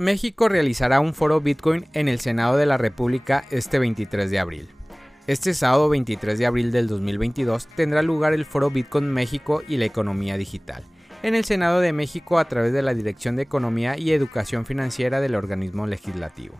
México realizará un foro Bitcoin en el Senado de la República este 23 de abril. Este sábado 23 de abril del 2022 tendrá lugar el foro Bitcoin México y la economía digital en el Senado de México a través de la Dirección de Economía y Educación Financiera del organismo legislativo.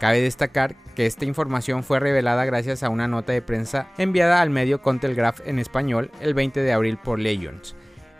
Cabe destacar que esta información fue revelada gracias a una nota de prensa enviada al medio Contelgraph en español el 20 de abril por Legends.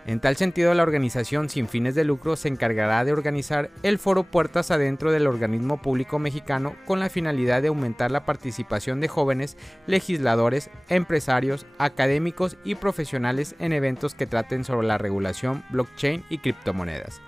En tal sentido, la organización sin fines de lucro se encargará de organizar el foro Puertas Adentro del organismo público mexicano con la finalidad de aumentar la participación de jóvenes, legisladores, empresarios, académicos y profesionales en eventos que traten sobre la regulación, blockchain y criptomonedas.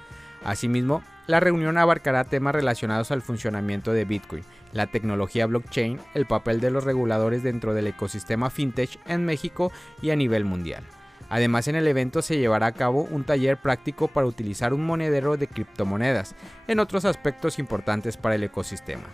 Asimismo, la reunión abarcará temas relacionados al funcionamiento de Bitcoin, la tecnología blockchain, el papel de los reguladores dentro del ecosistema fintech en México y a nivel mundial. Además en el evento se llevará a cabo un taller práctico para utilizar un monedero de criptomonedas, en otros aspectos importantes para el ecosistema.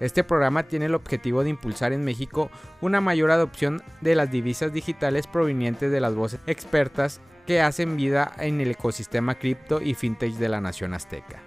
Este programa tiene el objetivo de impulsar en México una mayor adopción de las divisas digitales provenientes de las voces expertas que hacen vida en el ecosistema cripto y fintech de la nación azteca.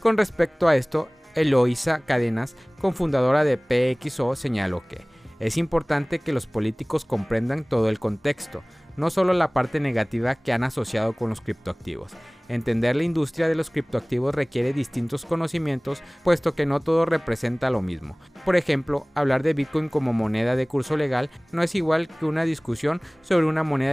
Con respecto a esto, Eloisa Cadenas, cofundadora de PXO, señaló que es importante que los políticos comprendan todo el contexto, no solo la parte negativa que han asociado con los criptoactivos. Entender la industria de los criptoactivos requiere distintos conocimientos, puesto que no todo representa lo mismo. Por ejemplo, hablar de Bitcoin como moneda de curso legal no es igual que una discusión sobre una moneda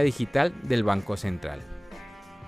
digital del Banco Central.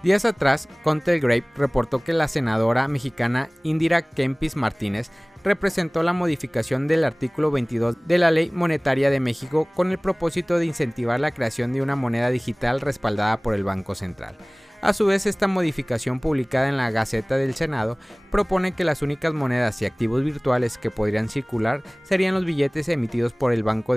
Días atrás, Contel Grape reportó que la senadora mexicana Indira Kempis Martínez representó la modificación del artículo 22 de la Ley Monetaria de México con el propósito de incentivar la creación de una moneda digital respaldada por el Banco Central. A su vez, esta modificación publicada en la Gaceta del Senado propone que las únicas monedas y activos virtuales que podrían circular serían los billetes emitidos por el Banco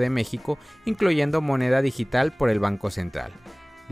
de México, incluyendo moneda digital por el Banco Central.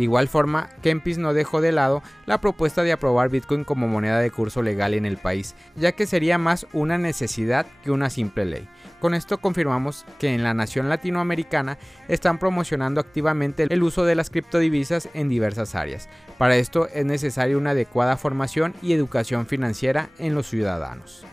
De igual forma, Kempis no dejó de lado la propuesta de aprobar Bitcoin como moneda de curso legal en el país, ya que sería más una necesidad que una simple ley. Con esto confirmamos que en la nación latinoamericana están promocionando activamente el uso de las criptodivisas en diversas áreas. Para esto es necesaria una adecuada formación y educación financiera en los ciudadanos.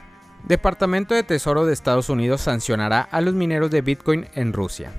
Departamento de Tesoro de Estados Unidos sancionará a los mineros de Bitcoin en Rusia.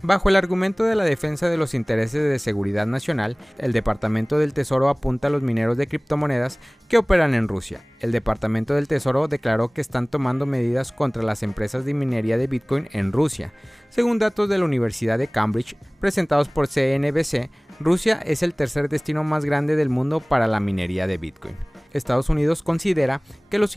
Bajo el argumento de la defensa de los intereses de seguridad nacional, el Departamento del Tesoro apunta a los mineros de criptomonedas que operan en Rusia. El Departamento del Tesoro declaró que están tomando medidas contra las empresas de minería de Bitcoin en Rusia. Según datos de la Universidad de Cambridge, presentados por CNBC, Rusia es el tercer destino más grande del mundo para la minería de Bitcoin. Estados Unidos considera que los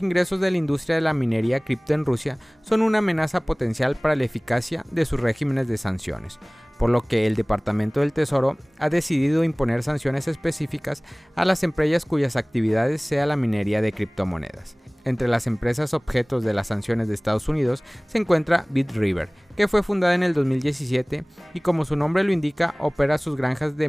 ingresos de la industria de la minería cripto en Rusia son una amenaza potencial para la eficacia de sus regímenes de sanciones, por lo que el Departamento del Tesoro ha decidido imponer sanciones específicas a las empresas cuyas actividades sea la minería de criptomonedas. Entre las empresas objetos de las sanciones de Estados Unidos se encuentra BitRiver, que fue fundada en el 2017 y como su nombre lo indica opera sus granjas de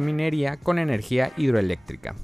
minería con energía hidroeléctrica.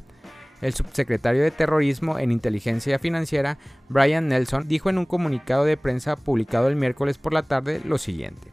El subsecretario de Terrorismo en Inteligencia Financiera, Brian Nelson, dijo en un comunicado de prensa publicado el miércoles por la tarde lo siguiente.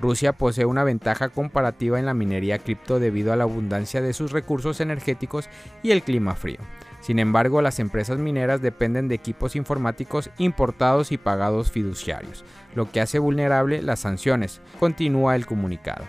Rusia posee una ventaja comparativa en la minería cripto debido a la abundancia de sus recursos energéticos y el clima frío. Sin embargo, las empresas mineras dependen de equipos informáticos importados y pagados fiduciarios, lo que hace vulnerable las sanciones, continúa el comunicado.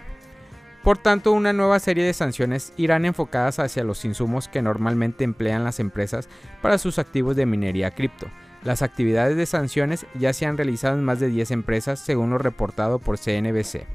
Por tanto, una nueva serie de sanciones irán enfocadas hacia los insumos que normalmente emplean las empresas para sus activos de minería cripto. Las actividades de sanciones ya se han realizado en más de 10 empresas según lo reportado por CNBC.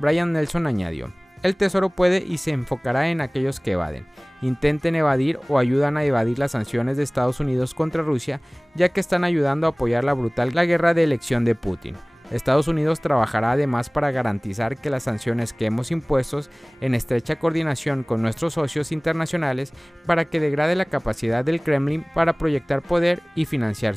Brian Nelson añadió, el Tesoro puede y se enfocará en aquellos que evaden, intenten evadir o ayudan a evadir las sanciones de Estados Unidos contra Rusia, ya que están ayudando a apoyar la brutal la guerra de elección de Putin. Estados Unidos trabajará además para garantizar que las sanciones que hemos impuestos en estrecha coordinación con nuestros socios internacionales para que degrade la capacidad del Kremlin para proyectar poder y financiar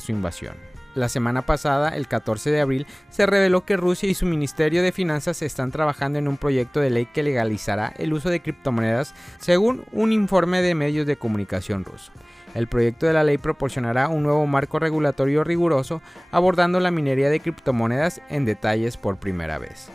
su invasión. La semana pasada, el 14 de abril, se reveló que Rusia y su Ministerio de Finanzas están trabajando en un proyecto de ley que legalizará el uso de criptomonedas, según un informe de medios de comunicación ruso. El proyecto de la ley proporcionará un nuevo marco regulatorio riguroso abordando la minería de criptomonedas en detalles por primera vez.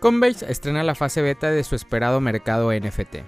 Coinbase estrena la fase beta de su esperado mercado NFT.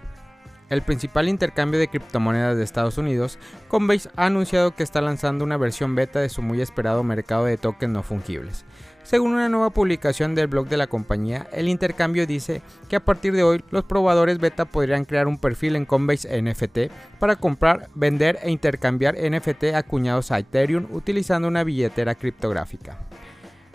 el principal intercambio de criptomonedas de Estados Unidos, Coinbase ha anunciado que está lanzando una versión beta de su muy esperado mercado de tokens no fungibles. Según una nueva publicación del blog de la compañía, el intercambio dice que a partir de hoy los probadores beta podrían crear un perfil en Coinbase NFT para comprar, vender e intercambiar NFT acuñados a Ethereum utilizando una billetera criptográfica.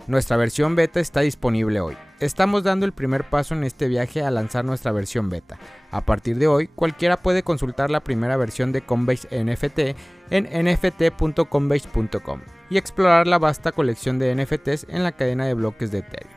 Nuestra versión beta está disponible hoy. Estamos dando el primer paso en este viaje a lanzar nuestra versión beta. A partir de hoy, cualquiera puede consultar la primera versión de Coinbase NFT en nft.coinbase.com y explorar la vasta colección de NFTs en la cadena de bloques de Ethereum.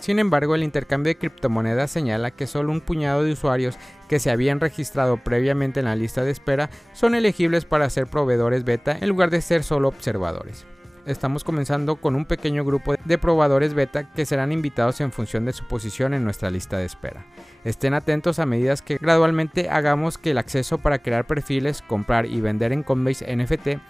Sin embargo, el intercambio de criptomonedas señala que solo un puñado de usuarios que se habían registrado previamente en la lista de espera son elegibles para ser proveedores beta en lugar de ser solo observadores estamos comenzando con un pequeño grupo de probadores beta que serán invitados en función de su posición en nuestra lista de espera. Estén atentos a medidas que gradualmente hagamos que el acceso para crear perfiles, comprar y vender en Coinbase NFT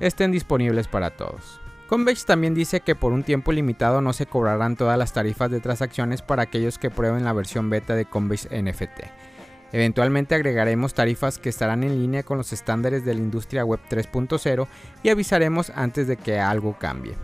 estén disponibles para todos. Coinbase también dice que por un tiempo limitado no se cobrarán todas las tarifas de transacciones para aquellos que prueben la versión beta de Coinbase NFT. Eventualmente agregaremos tarifas que estarán en línea con los estándares de la industria web 3.0 y avisaremos antes de que algo cambie.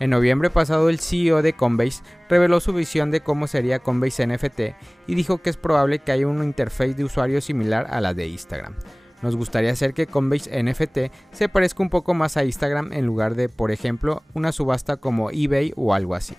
En noviembre pasado el CEO de Coinbase reveló su visión de cómo sería Coinbase NFT y dijo que es probable que haya una interfaz de usuario similar a la de Instagram. Nos gustaría hacer que Coinbase NFT se parezca un poco más a Instagram en lugar de, por ejemplo, una subasta como eBay o algo así.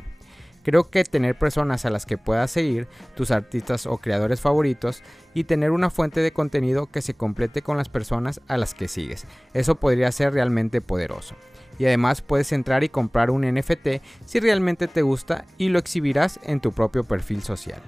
Creo que tener personas a las que puedas seguir, tus artistas o creadores favoritos, y tener una fuente de contenido que se complete con las personas a las que sigues. Eso podría ser realmente poderoso. Y además puedes entrar y comprar un NFT si realmente te gusta y lo exhibirás en tu propio perfil social.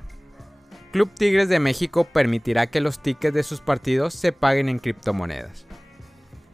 Club Tigres de México permitirá que los tickets de sus partidos se paguen en criptomonedas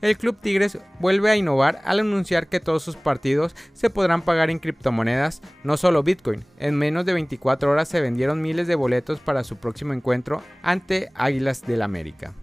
el Club Tigres vuelve a innovar al anunciar que todos sus partidos se podrán pagar en criptomonedas, no solo Bitcoin. En menos de 24 horas se vendieron miles de boletos para su próximo encuentro ante Águilas del América.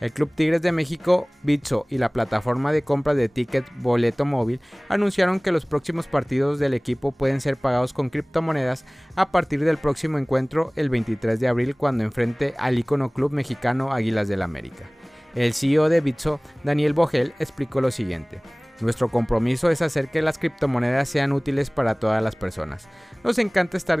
El Club Tigres de México, Bitso y la plataforma de compra de tickets Boleto Móvil anunciaron que los próximos partidos del equipo pueden ser pagados con criptomonedas a partir del próximo encuentro el 23 de abril cuando enfrente al ícono club mexicano Águilas del América. El CEO de Bitso, Daniel Bogel, explicó lo siguiente. Nuestro compromiso es hacer que las criptomonedas sean útiles para todas las personas. Nos encanta estar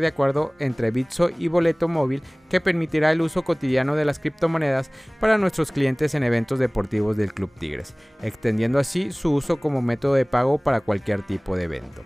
de acuerdo entre Bitso y Boleto Móvil que permitirá el uso cotidiano de las criptomonedas para nuestros clientes en eventos deportivos del Club Tigres, extendiendo así su uso como método de pago para cualquier tipo de evento.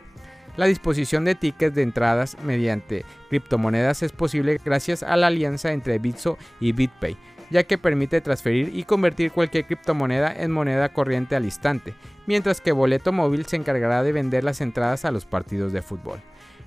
La disposición de tickets de entradas mediante criptomonedas es posible gracias a la alianza entre Bitso y BitPay ya que permite transferir y convertir cualquier criptomoneda en moneda corriente al instante, mientras que Boleto Móvil se encargará de vender las entradas a los partidos de fútbol.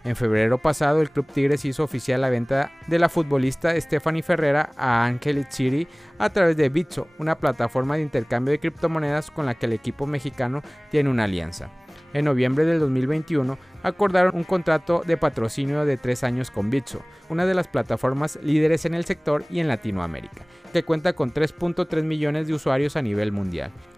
En febrero pasado, el Club Tigres hizo oficial la venta de la futbolista Stephanie Ferrera a Angelit City a través de Bitso, una plataforma de intercambio de criptomonedas con la que el equipo mexicano tiene una alianza en noviembre del 2021 acordaron un contrato de patrocinio de tres años con Bitso, una de las plataformas líderes en el sector y en Latinoamérica, que cuenta con 3.3 millones de usuarios a nivel mundial.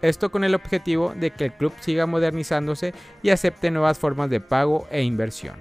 Esto con el objetivo de que el club siga modernizándose y acepte nuevas formas de pago e inversión.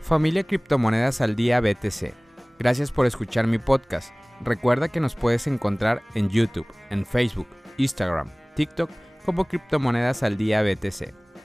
Familia Criptomonedas al Día BTC. Gracias por escuchar mi podcast. Recuerda que nos puedes encontrar en YouTube, en Facebook, Instagram, TikTok como Criptomonedas al Día BTC.